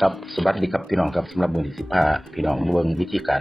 ครับสวัสดีครับพี่น้องครับสำหรับมือที่สิบห้าพี่น้องเมืองวิธีการ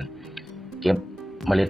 เก็บเมล็ด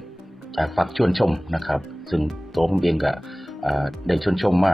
จากฝักชวนชมนะครับ ซึ่งตัวผมเองก็ได้ชวนชมมา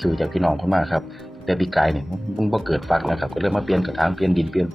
ซื้อจากพี่น้องเขามาครับ แต่ปีกายเนี่ยมันบ่เกิดฝักนะครับ ก็เลยมมาเปลี่ยนกระถางเปลี่ยนดินเปลี่ยน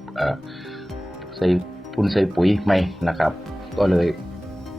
ใส่พุ่นใส่ปุ๋ยใหม่นะครับ ก็เลย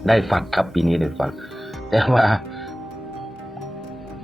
ได้ฝักครับปีนี้ได้ฝัก แต่ว่า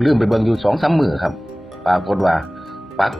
ลืมไปเบิ่งอยู่สองสามมือครับ ปรากฏว่าฝัก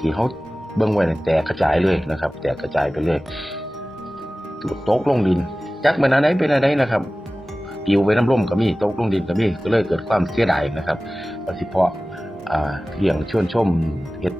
ที่เขา เบิ่งไว้เนี่ยแตกกระจายเลยนะครับ แตกกระจายไปเลยตกลงดินจักเป็นอะไรเป็นอะไรนะครับปิวไปน้ำร่มก็มีตกลงดินก็มีก็เลยเกิดความเสียดายนะครับว่าสิเพาะอ่าเลี้ยงชวนชมเห็ด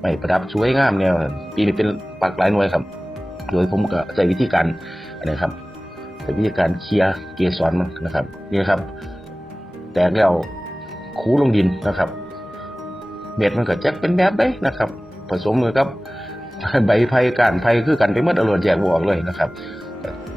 ไม่ประดับสวยงามเนี่ยปีนี้เป็นปักหลายหน่วยครับโดยผมก็ใช้วิธีการอะไรครับใช้วิธีการเคลียร์เกสรมันนะครับนี่ครับ แตกแล้วคูลงดินนะครับ เม็ดมันก็จักเป็นแบบได้นะครับ ผสมมือกับใบไผ่ก้านไผ่คือกันไปหมดอรวดแยกบอกเลยนะครับ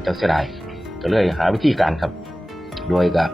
จะเสียดายก็เลยหาวิธีการครับ โดยก็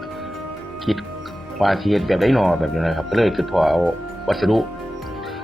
คิดว่าทีเฮ็ดแบบไดหนอแบบนี้นะครับ ก็เลยคือพอเอาวัสดุ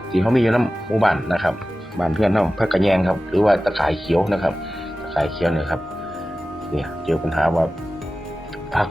ที่เขามีอยู่น้ำหมู่บ้านนะครับบ้านเพื่อนเนาะพักกระแยงครับ หรือว่าตะข่ายเขียวนะครับ ตะข่ายเขียวเนี่ยครับ เนี่ยเจอปัญหาว่าพัก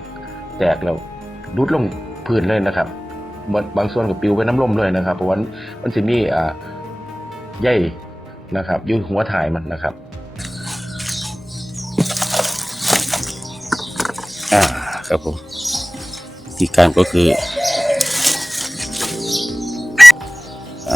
แตกแล้วรุดลงพื้นเลยนะครับ บางส่วนก็ปลิวไปน้ำลมเลยนะครับเพราะว่ามันจะมีอ่า ใยนะครับอยู่หัวถ่ายมันนะครับอ่าครับผมวิธีการก็คืออ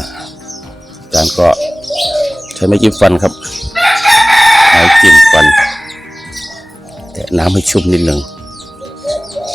การก็ใช้ไม้จิ้มฟันครับไม้จิ้มฟันแต่น้ำให้ชุ่มนิดหนึ่ง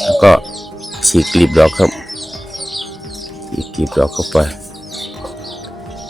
แล้วก็ฉีกกลีบดอกครับฉีกกลีบดอกเข้าไป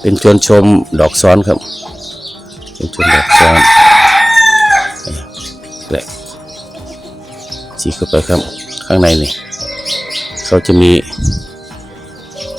เป็นชวนชมดอกซ้อนครับ เป็นชวนดอกซ้อนแหละฉีกเข้าไปครับ ข้างในนี่เขาจะมี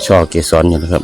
ช่อเกสรอยู่นะครับ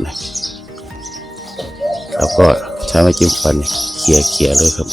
แล้วก็ใช้ไม้จิ้มฟันเขี่ยเขี่ยเลยครับ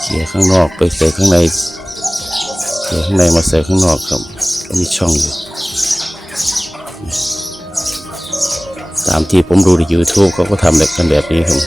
เขี่ยข้างนอกไปใส่ข้างในเขี่ยข้างในมาใส่ข้างนอกครับก็มีช่องอยู่ ตามที่ผมดูใน YouTube เขาก็ทำแบบกันแบบนี้ครับ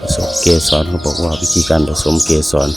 ผสมเกสรเขาบอกว่าวิธีการผสมเกสร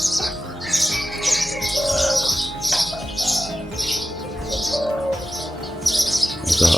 ก็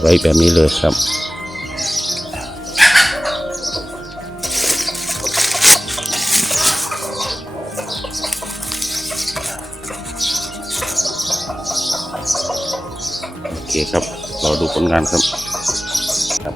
ไว้แบบนี้เลยครับ เราดูผลงานครับครับ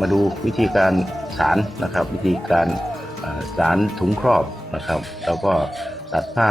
มาดูวิธีการสารนะครับ วิธีการสารถุงครอบนะครับ แล้วก็ตัดผ้า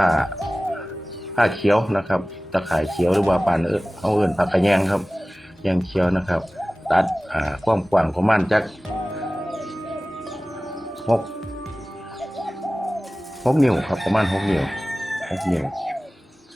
ผ้าเขียวนะครับ ตะข่ายเขียวหรือว่าปานเออเอาเอินผักกระแยงครับแยงเขียวนะครับ ตัดอ่าความกว้างประมาณจักหกหกนิ้วครับประมาณหกนิ้วหกนิ้ว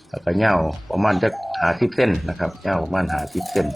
แล้วก็เงาประมาณจะหาสิบเส้นนะครับเงาประมาณหาสิบเส้น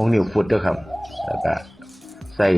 หกนิ้วฟุตด้วยครับ แล้วก็ใส่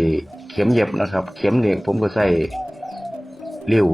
เข็มเย็บนะครับ เข็มเนี่ยผมก็ใส่เลี้ยว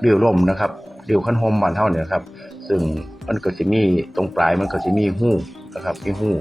เลี้ยวร่มนะครับเลี้ยวขั้นหมบานเท่าเนี่ยครับ ซึ่งมันก็จะมีตรงปลายมันก็จะมีหู้นะครับมีหู้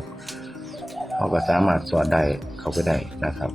เขาก็สามารถสอดได้เขาไปได้นะครับ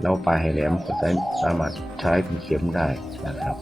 แล้วปลายให้แหลมก็สามารถใช้เป็นเข็มได้นะครับ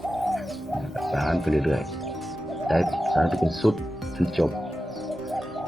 สารไปเรื่อยๆได้สารไปเป็นสุดจนจบ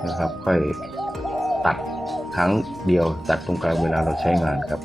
นะครับ ค่อยตัดครั้งเดียวตัดตรงกลางเวลาเราใช้งานครับ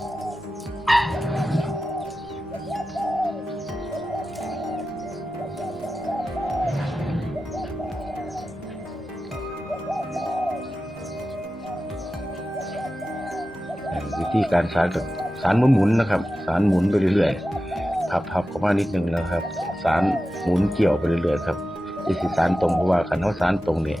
วิธีการสารกับสารหมุนๆนะครับ สารหมุนไปเรื่อยๆพับพับเข้ามานิดนึงนะครับ สารหมุนเกี่ยวไปเรื่อยๆครับที่สิสารตรงเพราะว่าคันเขาสารตรงเนี่ย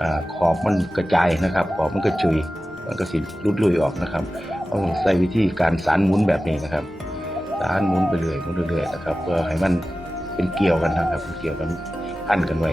อขอบมันกระจายนะครับ ขอบมันกระจุยมันก็สิรุดลุยออกนะครับต้องใช้วิธีการสารหมุนแบบนี้นะครับสารหมุนไปเรื่อยหมุนเรื่อยๆนะครับเพื่อให้มันเป็นเกี่ยวกันนะครับเป็นเกี่ยวกันพันกันไว้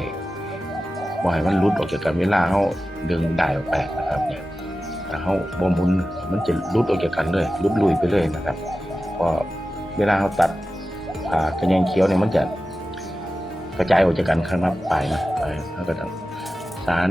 บ่ให้มันรุดออกจากกันเวลาเขาดึงได้ออกไปนะครับเนี่ยถ้าเขาบ่หมุนมันจะรุดออกจากกันเลยรุดลุยไปเลยนะครับพอเวลาเราตัด ผ่ากระแยงเขียวเนี่ยมันจะกระจายออกจากกันข้างนอกปลายนะปลายแล้วก็ต้องสาร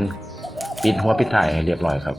ปิดหัวปิดถ่ายให้เรียบร้อยครับ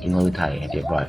ปิดหัวปิดถ่ายให้เรียบร้อย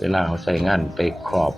เวลาเราใส่งานไปครอบ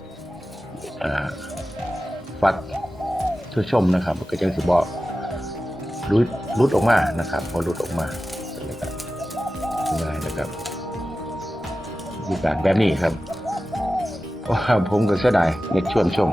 อฟักทุชมนะครับก็จะสิบอกรุดรุดออกมานะครับ พอรุดออกมาแล้วก็ง่ายนะครับวิธีการแบบนี้ครับว่าผมก็เสียดายเน็ตชวนชม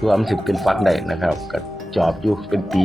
ช่วมนสิเป็นฟักได้นะครับก็จอบอยู่เป็นปี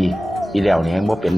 ปีแล้วนี่ยังบ่เป็น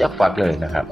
จักฟักเลยนะครับ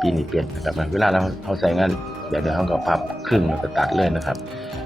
ปีนี้เปลี่ยนนะครับเวลาเราเราใส่งานแบบเดียวเราก็พับครึ่งแล้วก็ตัดเลยนะครับ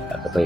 แล้วก็ไป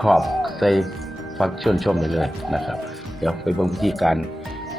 ครอบใส่ฟักชนชมได้เลยนะครับ เดี๋ยวไปเบิ่งวิธีการ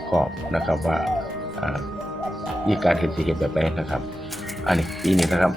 ครอบนะครับว่าอ่าวิธีการเห็นสีเห็นแบบไหนนะครับ อันนี้ปีนี้นะครับ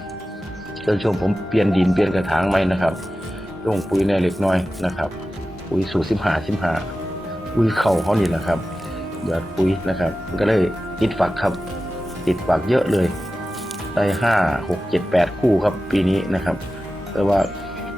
จนช่วงผมเปลี่ยนดินเปลี่ยนกระถางใหม่นะครับลงปุ๋ยในเล็กน้อยนะครับ ปุ๋ยสูตรสิบหาสิบหาปุ๋ยเข่าเขานี่แหละครับหยอดปุ๋ยนะครับมันก็เลยติดฝักครับ ติดฝักเยอะเลย ได้ห้าหกเจ็ดแปดคู่ครับปีนี้นะครับ แต่ว่า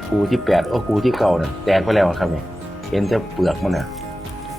คู่ที่แปดโอ้คู่ที่เก่าเนี่ยแตกไปแล้วครับเนี่ยเห็นแต่เปลือกมันเนี่ย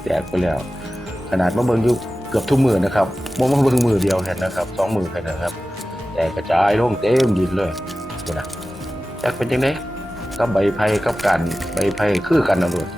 แตกไปแล้ว ขนาดมาเบิ่งอยู่เกือบทุกมือนะครับมาเบิ่งมือเดียวแค่นะครับสองมือแค่นะครับ แต่กระจายลงเต็มดินเลยนะจักเป็นจังไดกับใบไผ่กับกันใบไผ่คือกันนะลูก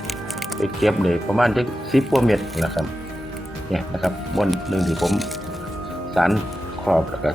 ไปเก็บเลยประมาณจักสิบกว่าเม็ดนะครับเนี่ยนะครับบนหนึ่งที่ผมสารครอบแล้วก็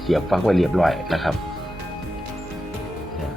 เสียบฟักไว้เรียบร้อยนะครับเนี่ย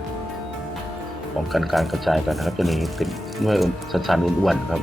ป้องกันการกระจายกันนะครับ ตัวนี้เป็นหน่วยสันๆอ้วนๆครับ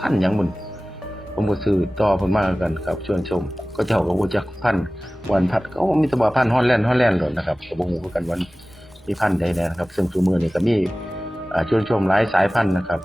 พันยังมันผมก็ซื้อต่อเพิ่นมากกันครับชวนชม ก็เจ้าก็บ่จักพันวันพัดก็มีตะบาพันฮอลแลนด์ฮอลแลนด์หลดนะครับก็บ่ฮู้คือกันวันมีพันธุ์ใดแน่นะครับ ซึ่งซุมื้อนี้ก็มีอ่าชวนชมหลายสายพันธุ์นะครับ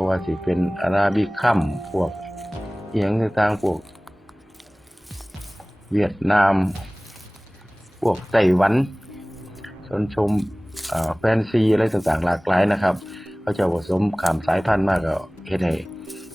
บ่ว่าสิเป็นอาราบิคัมพวกเอียงต่างๆพวก เวียดนาม พวกไต้หวันชวนชมแฟนซีอะไรต่างๆ หลากหลายนะครับ เขาจะผสมขามสายพันธุ์มากก็เฮ็ดให้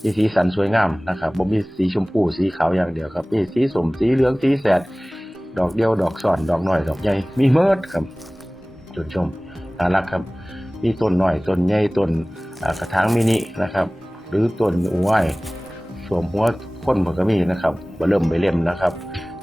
มีสีสันสวยงามนะครับบ่มีสีชมพูสีขาวอย่างเดียวครับมีสีสมสีเหลืองสีแสด ดอกเดียวดอกซ่อนดอกหน้อยดอกใหญ่มีเมิดครับชนชมน่ารักครับ มีต้นหน้อยต้นใหญ่ต้น กระถางมินินะครับ หรือต้นอ้วยสวมหัวค้นผมก็มีนะครับบเริ่มไปเล่มนะครับ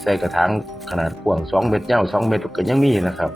ใส่กระถางขนาดกว้าง2เมตรยาว2เมตรก็ยังมีนะครับ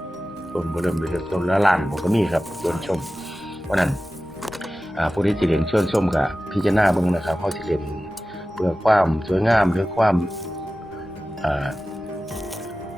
ต้นบเริ่มไปเล่มต้นละล้านผมก็มีครับชวนชมเพราะนั้นผู้ที่สิเรียนเชิญชมกับพิจารณาเบิ่งนะครับเขาสิเรียนเพื่อความสวยงามหรือความ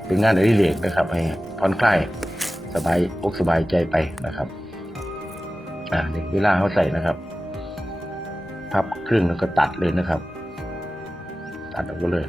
เป็นงานอดิเรกนะครับให้ผ่อนคลายสบายอกสบายใจไปนะครับ อ่านี่เวลาเขาใส่นะครับ พับครึ่งแล้วก็ตัดเลยนะครับ ตัดออกมาเลย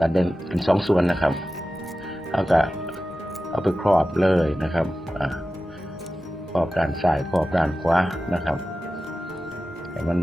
ตัดเป็นเป็นสองส่วนนะครับแล้วก็เอาไปครอบเลยนะครับอ่าครอบด้านซ้ายครอบด้านขวานะครับให้มัน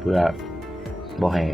เพื่อบ่ให้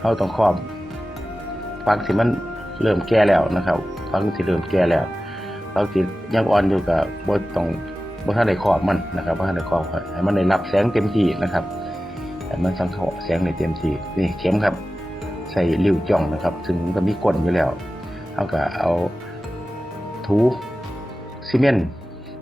เราต้องครอบฟักที่มันเริ่มแก่แล้วนะครับฟักที่เริ่มแก่แล้ว ฟักที่ยังอ่อนอยู่กับบ่ต้องบ่ทันได้ครอบมันนะครับบ่ทันได้ครอบให้มันได้รับแสงเต็มที่นะครับให้มันสังเคราะห์แสงในเต็มที่นี่เข็มครับ ใส่ริ้วจ่องนะครับซึ่งมันก็มีก้นอยู่แล้วเอาก็เอาถูซีเมนต์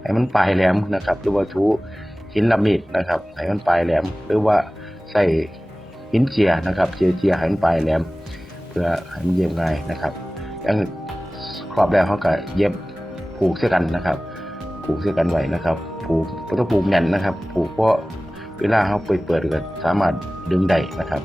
ให้มันปลายแหลมนะครับ หรือว่าถูหินละมิดนะครับให้มันปลายแหลม หรือว่าใส่หินเจียนะครับ เจียเจียให้มันปลายแหลม เพื่อให้มันเย็บง่ายนะครับยังครอบแล้วเขาก็เย็บ ผูกเส้กันนะครับ ผูกเส้กันไว้นะครับผูกก็ต้องผูกแน่นนะครับ ผูกเพราะเวลาเขาไปเปิดก็สามารถดึงได้นะครับ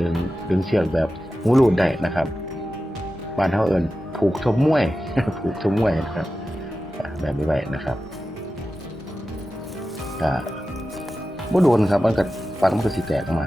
ดึงดึงเชือกแบบหูรูดได้นะครับบ้านเขาเอิญผูกชมมวย ผูกชมมวยนะครับแบบนี้ไว้นะครับอ่าบ่โดนครับ มันก็ฟักมันก็สิแตกออกมา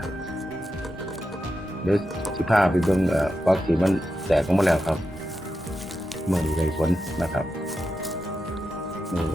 เดี๋ยวสิพาไปเบิ่งเอ่อฟักสีมันแตกออกมาแล้วครับ เมื่อนี้ได้ผลนะครับนี่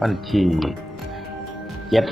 วันที่เจ็ด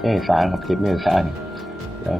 เมษายนครับเจ็ดเมษายนเดี๋ยว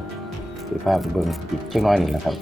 สิพาไปเบิ่งอีกเล็กน้อยนี่นะครับ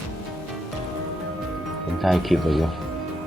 ผมถ่ายคลิปไว้อยู่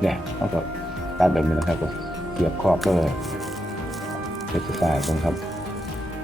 เนี่ยเขาก็ตัดแบบนี้นะครับก็เสียบครอบเลยเสียบสายตรงครับ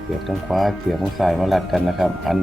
เสียบทางขวาเสียบทางซ้ายมาลัดกันนะครับหัน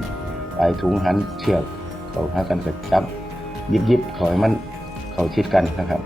ปลายถุงหันเชือกเข้าหากันก็จับยิบยิบขอให้มัน เขาชิดกันนะครับ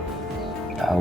เอา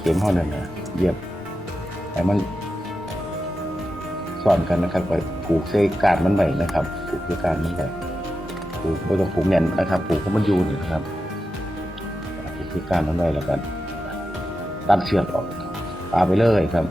เข็มเท่านั้นนะเหยียบให้มันซ้อนกันนะครับไปผูกเส้การมันไว้นะครับ ผูกเส้การมันไว้ผูกไม่ต้องผูกแน่นนะครับ ผูกให้มันยูนนะครับผูกเส้การมันไว้แล้วกันตัดเชือกออกปาไปเลยครับ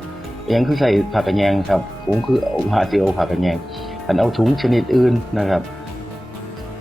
เองคือใส่ผ้ากันแยงครับผมคือเอาผ้าเจียวผ้ากันแยงอันเอาถุงชนิดอื่นนะครับ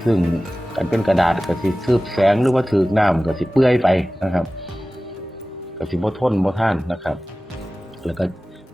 ซึ่ง กันเป็นกระดาษก็สิซืบแสงหรือว่าถือน้ำก็สิเปื่อยไปนะครับก็สิบ่ทนบ่ท่านนะครับ แล้วก็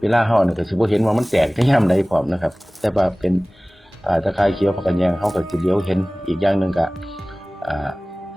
เวลาเฮาเนี่ยก็สิบ่เห็นว่ามันแตกที่ยามใดพร้อมนะครับ แต่ว่าเป็นอ่าตะไคร้เขียวผักกันแยงเฮาก็สิเลี้ยวเห็นอีกอย่างหนึ่งก็อ่า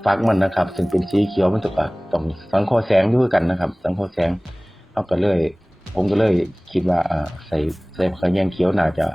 ฟักมันนะครับ ซึ่งเป็นสีเขียวมันต้องต้องสังคราะห์แสงด้วยกันนะครับ สังคราะห์แสงเฮาก็เลย ผมก็เลยคิดว่าอ่าใส่ใส่ผักกันแยงเขียวน่าจะ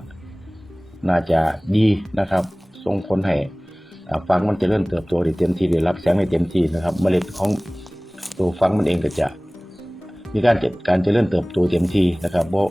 น่าจะดีนะครับส่งผลให้อ่ ฟังมันจะเริ่มเติบโตได้เต็มที่ได้รับแสงได้เต็มที่นะครับ เมล็ดของตัวฟังมันเองก็จะ มีการเจ็ดการเจริญเติบโตเต็มที่นะครับบ่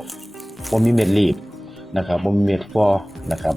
บ่มีเม็ดรีบนะครับบ่มีเม็ดฟอนะครับ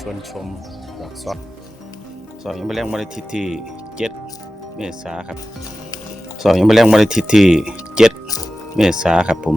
ชวนชมดอกซอสซอยยังไม่แรงวันอาทิตย์ที่เจ็ดเมษาครับซอยยังไม่แรงวันอาทิตย์ที่เจ็ดเมษาครับผม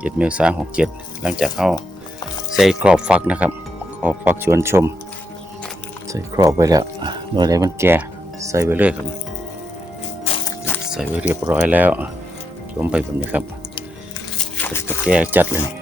เจ็ดเมษาหกเจ็ด หลังจากเข้าใส่ครอบฟักนะครับครอบฟักชวนชม ใส่ครอบไปแล้วหน่วยไรมันแก่ใส่ไปเลยครับ ใส่ไว้เรียบร้อยแล้วลงไปแบบนี้ครับก็แก่จัดเลยนี่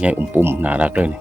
ใหญ่อุ่มปุ่มๆน่ารักเลยนี่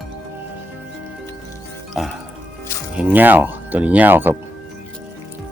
อะเห็นเงาตัวนี้เงาครับ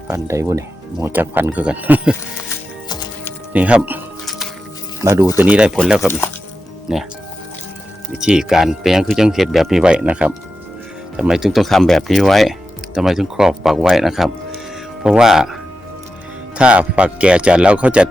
พันใดบุนี่หมูจักพันคือกัน นี่ครับ มาดูตัวนี้ได้ผลแล้วครับ เนี่ย วิธีการเป็นยังคือจังเห็ดแบบนี้ไว้นะครับทำไมถึงต้องทำแบบนี้ไว้ทำไมถึงครอบฝักไว้นะครับ เพราะว่าถ้าฝักแก่จัดแล้วเขาจะ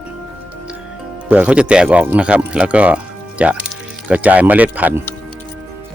เปลือกเขาจะแตกออกนะครับ แล้วก็จะกระจายเมล็ดพันธุ์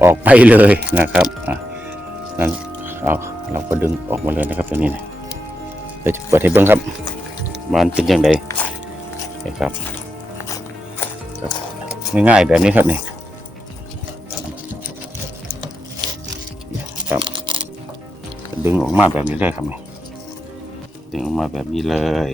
ออกไปเลยนะครับอะนั้นเอาเราก็ดึงออกมาเลยนะครับตัวนี้นะเดี๋ยวจะเปิดให้เบิ้งครับ มันเป็นยังไงนะครับครับ ง่ายๆแบบนี้ครับนี่ ดึงออกมาแบบนี้เลยครับนี่ดึงออกมาแบบนี้เลย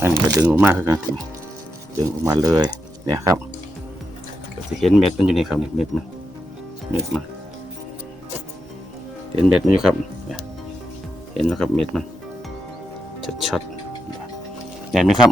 อันนี้ก็ดึงออกมาคือกันดึงออกมาเลยเนี่ยครับก็จะเห็นเม็ดมันอยู่นี่ครับนี่เม็ดมันเม็ดมันเห็นเม็ดมันอยู่ครับเนี่ยเห็นนะครับเม็ดมันชัดๆเห็นไหมครับ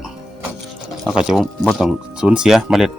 เราก็จะบ่ต้องสูญเสียเมล็ด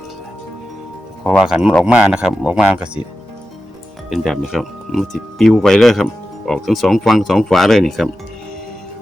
เพราะว่าขันมันออกมานะครับ ออกมาก็สิเป็นแบบนี้ครับมันสิปิวไปเลยครับ ออกทั้งสองฝั่งสองฝาเลยนี่ครับ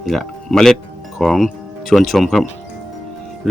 นี่แหละเมล็ดของชวนชมครับ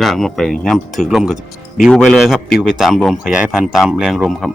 ลากมาไปย่ำถึงลมก็สิปิวไปเลยครับปิวไปตามลมขยายพันธุ์ตามแรงลมครับ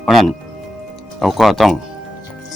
เพราะนั้นเราก็ต้อง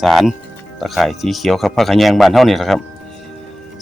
สารตะข่ายสีเขียวครับผ้าขยงบานเท่านี้แหละครับ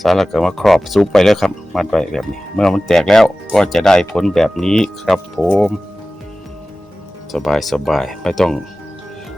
สารแล้วก็มาครอบซุปไปเลยครับมัดไว้แบบนี้ เมื่อมันแตกแล้วก็จะได้ผลแบบนี้ครับผมสบายสบายไม่ต้อง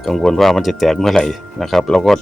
กังวลว่ามันจะแตกเมื่อไหร่นะครับ เราก็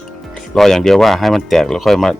รออย่างเดียวว่าให้มันแตกแล้วค่อยมา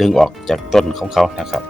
ดึงออกจากต้นของเขานะครับ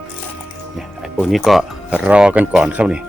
เนี่ยไอ้พวกนี้ก็รอกันก่อนครับนี่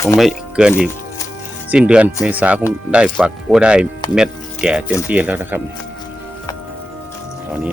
คงไม่เกินอีกสิ้นเดือนเมษาคงได้ฝักโอ้ได้เม็ดแก่เต็มที่แล้วนะครับตอนนี้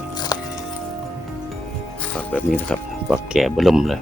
ฝักแบบนี้นะครับฝักแก่บิ่มเลย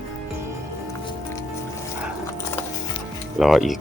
รออีก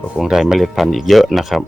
ก็คงได้เมล็ดพันธุ์อีกเยอะนะครับ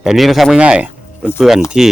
แบบนี้นะครับง่ายๆเพื่อนๆที่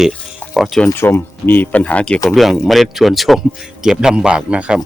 พอชวนชมมีปัญหาเกี่ยวกับเรื่องเมล็ดชวนชม เก็บลำบากนะครับ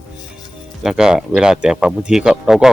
แล้วก็เวลาแตกฝักบางทีก็เราก็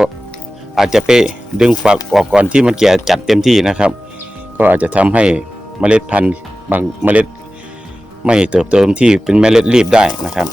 อาจจะไปดึงฝักออกก่อนที่มันแก่จัดเต็มที่นะครับ ก็อาจจะทำให้เมล็ดพันธุ์บางเมล็ดไม่เติบโตเต็มที่เป็นเมล็ดรีบได้นะครับ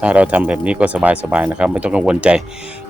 ถ้าเราทำแบบนี้ก็สบายๆนะครับ ไม่ต้องกังวลใจ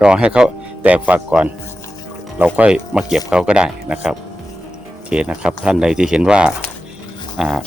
รอให้เขาแตกฝักก่อน เราค่อยมาเก็บเขาก็ได้นะครับโอเคนะครับ ท่านใดที่เห็นว่าอ่า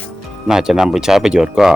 น่าจะนำไปใช้ประโยชน์ก็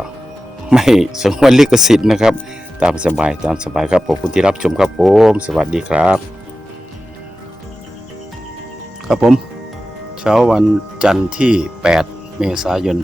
ไม่สงวนลิขสิทธิ์นะครับ ตามสบายตามสบายครับขอบคุณที่รับชมครับผมสวัสดีครับ ครับผม เช้าวันจันทร์ที่ 8 เมษายน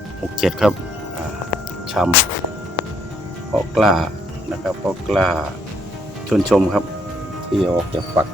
67 ครับชำพอกล้านะครับพอกล้าชนชมครับ ที่ออกจากฝัก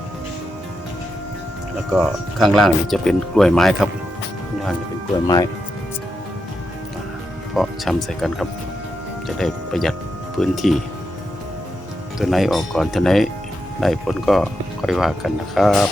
แล้วก็ข้างล่างนี่จะเป็นกล้วยไม้ครับ ข้างล่างจะเป็นกล้วยไม้ อ่าเพาะชำใส่กันครับ จะได้ประหยัดพื้นที่ ตัวไหนออกก่อนตัวไหนได้ผลก็ค่อยว่ากันนะครับ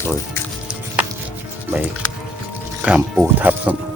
โดยใบกามปูทับกันครับ